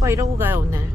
아빠 이러고 가요 오늘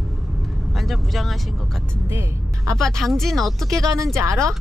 완전 무장하신 것 같은데 아빠 당진 어떻게 가는지 알아?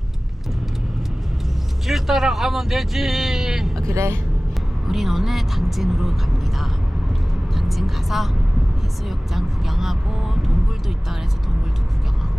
길 따라 가면 되지. 아, 그래 우린 오늘 당진으로 갑니다 당진 가서 해수욕장 구경하고 동굴도 있다 그래서 동굴도 구경하고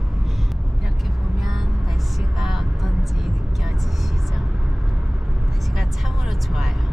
이렇게 보면 날씨가 어떤지 느껴지시죠? 날씨가 참으로 좋아요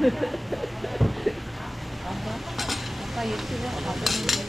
아빠 유튜브 가보는데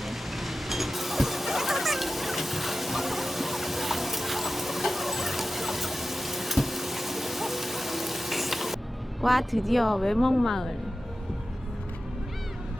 와 드디어 외목마을.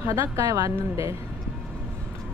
바닷가에 왔는데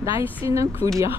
날씨는 구려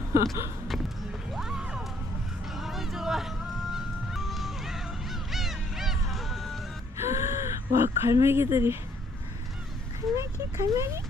와 갈매기들이 갈매기 갈매기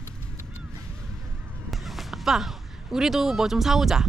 아빠 우리도 뭐 좀 사오자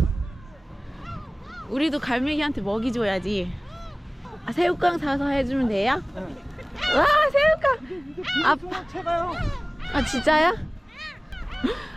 우리도 갈매기한테 먹이 줘야지 아, 새우깡 사서 해주면 돼요? 와 새우깡 아빠 제가요. 아 진짜야?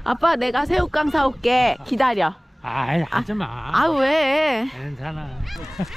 아빠 내가 새우깡 사올게 기다려 아이 하지 마. 아 왜? 괜찮아.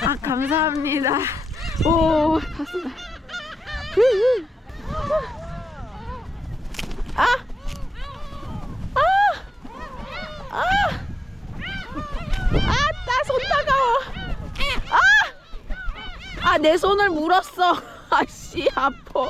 아 감사합니다 오 다스다 아! 아! 아! 아따 손 따가워 아! 아 내 손을 물었어 아씨 아파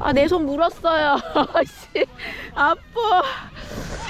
아 내 손 물었어요 아씨 아파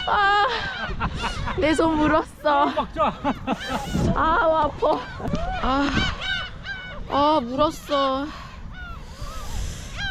아 내 손 물었어. 아 아파 아, 아 물었어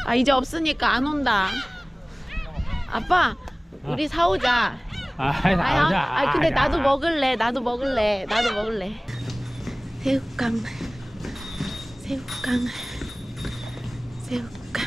아 이제 없으니까 안 온다 아빠 우리 사오자. 아이 아야 나오자. 아 근데 나도. 먹을래. 나도 먹을래. 나도 먹을래. 새우깡. 새우깡. 새우깡.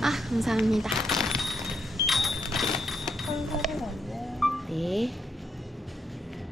아 감사합니다. 네.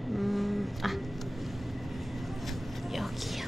음, 아. 여기요.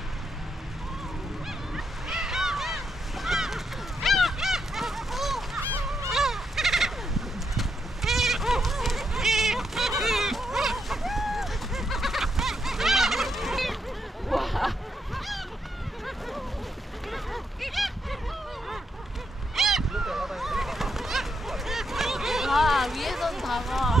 아, 위에선 다 봐.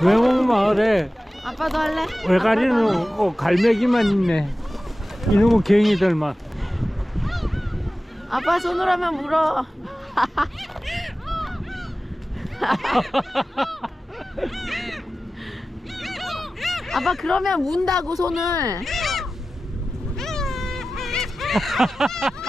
외국 마을에 아빠도 할래? 외가리는? 없고 갈매기만 있네. 이놈의 갱이들만. 아빠 손으로 하면 물어. 아빠 그러면 문다고 손을.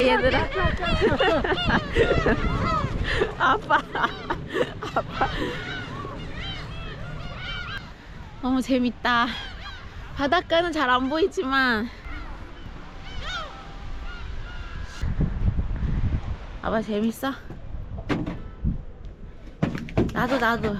얘들아. 아빠. 아빠. 너무 재밌다. 바닷가는 잘 안 보이지만 아빠 재밌어? 나도 나도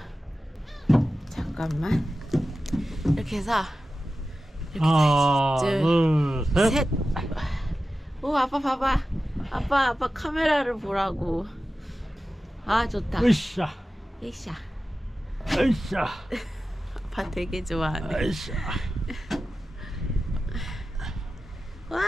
잠깐만 이렇게 해서 이렇게 하나, 둘, 둘, 셋. 셋. 오 아빠 봐봐 아빠 아빠 카메라를 보라고 아 좋다 으쌰, 이샤 으쌰, 아빠 되게 좋아하네 으쌰. 와.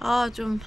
아, 좀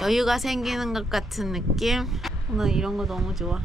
여유가 생기는 것 같은 느낌. 오늘 이런 거 너무 좋아.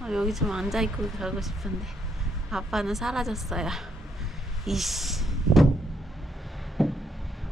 아, 여기 좀 앉아 있고 가고 싶은데 아빠는 사라졌어요. 이씨.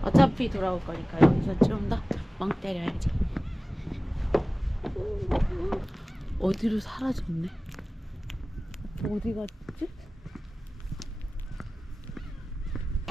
어차피 돌아올 거니까 여기서 좀 더 멍 때려야지. 어디로 사라졌네? 어디 갔지?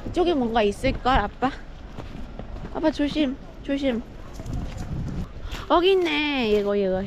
이쪽에 뭔가 있을걸 아빠? 아빠 조심 조심 여기 있네 이거 이거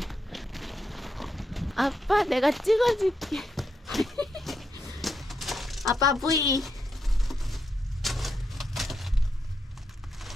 아빠 내가 찍어줄게 아빠 부이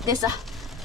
됐어.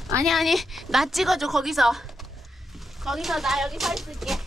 아니 아니 나 찍어줘 거기서. 거기서 나 여기 서 있을게.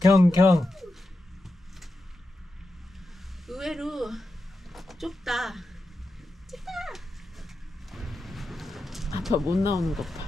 경 경 의외로 좁다. 좁다. 아빠 못 나오는 것 봐.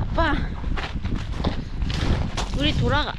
아빠, 우리 돌아가.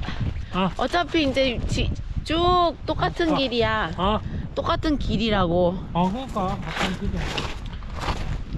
아, 어차피 이제 지- 쭉 똑같은 아. 길이야. 아, 똑같은 길이라고. 아 그러니까. 길이야.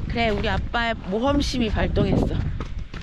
그래 우리 아빠의 모험심이 발동했어.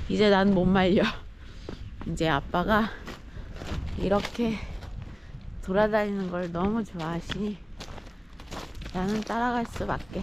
이제 난 못 말려. 이제 아빠가 이렇게 돌아다니는 걸 너무 좋아하시니 나는 따라갈 수밖에.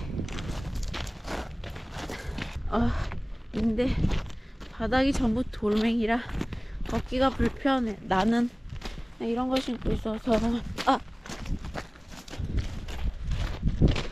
어 근데 바닥이 전부 돌멩이라 걷기가 불편해 나는 이런 거 신고 있어서 아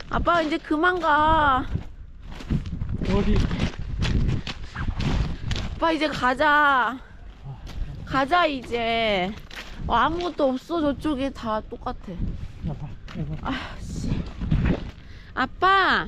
아빠 이제 그만 가 어디 오빠 이제 가자. 가자 이제. 어, 아무것도 없어 저쪽에 다 똑같아. 야봐 이거 아씨. 아빠.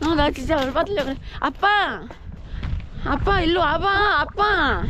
어 나 진짜 열받으려 그래. 아빠. 아빠 일로 와봐. 아빠.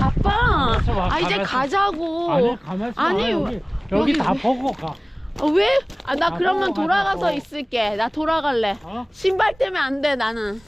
아빠. 가만있어 봐, 아 이제 가만있어. 가자고. 아니 가만있어 아니, 여기, 여기, 여기 다 왜- 보고 가 어, 왜? 아 나 아, 그러면 보고 돌아가서 가자고. 있을게. 나 돌아갈래. 어? 신발 때문에 안 돼 나는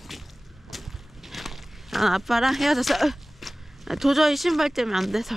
아 아빠랑 헤어져서 아, 도저히 신발 때문에 안 돼서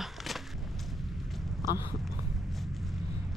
아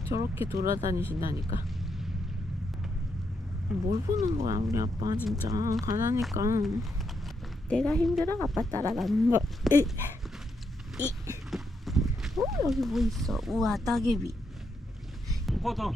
저렇게 돌아다니신다니까 뭘 보는 거야 우리 아빠 진짜. 가자니까. 내가 힘들어? 아빠 따라가는 거. 이, 이. 어 여기 뭐 있어? 우와 따개비. 꼬등.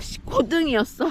씨, 고등이었어.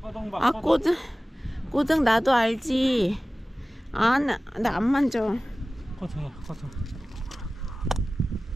꼬등 봐아 꼬등. 꼬등. 나도 알지. 아나 나 안 만져. 꼬등이야 꼬등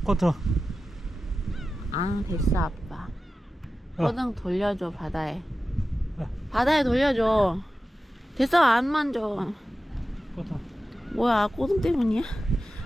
꼬등 아 됐어 아빠. 어. 꼬등 돌려줘 바다에. 어. 바다에 돌려줘. 됐어 안 만져. 꼬등 뭐야 꼬등 때문이야?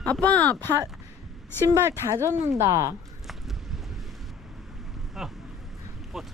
아빠 바, 신발 다 젖는다. 꼬등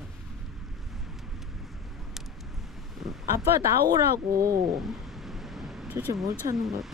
아빠 나오라고. 도대체 뭘 찾는 걸까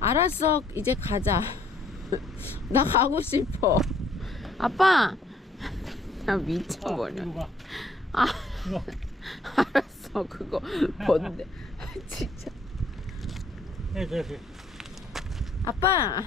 알았어 이제 가자. 나 가고 싶어. 아빠 나 미쳐버려. 아 알았어. 그거 뭔데? 진짜. 해 저기 아빠!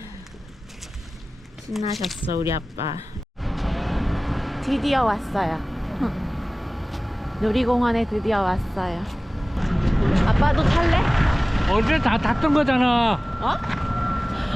신나셨어 우리 아빠. 드디어 왔어요. 놀이공원에 드디어 왔어요. 아빠도 탈래? 어제 다 탔던 거잖아. 어?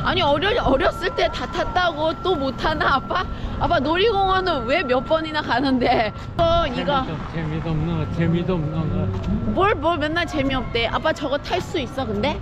아니 어려, 어렸을 때 다 탔다고 또 못 타나 아빠? 아빠 놀이공원은 왜 몇 번이나 가는데? 어 이거. 재미도, 재미도 없는 거 재미도 없는 거. 뭘 뭘 맨날 재미없대. 아빠 저거 탈 수 있어 근데?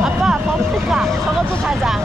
아빠 범프카. 저것도 가자.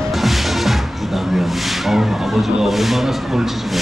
주다면 어, 아버지가 얼마나 사고를 치신 거야.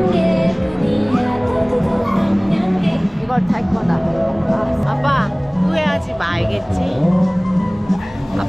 이걸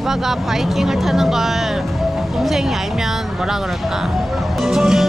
아빠가 바이킹을 타는 걸 동생이 알면 뭐라 그럴까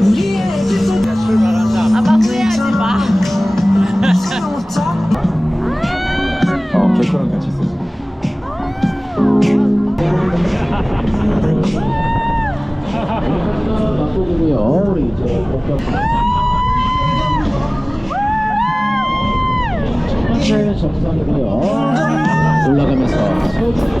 올라가면서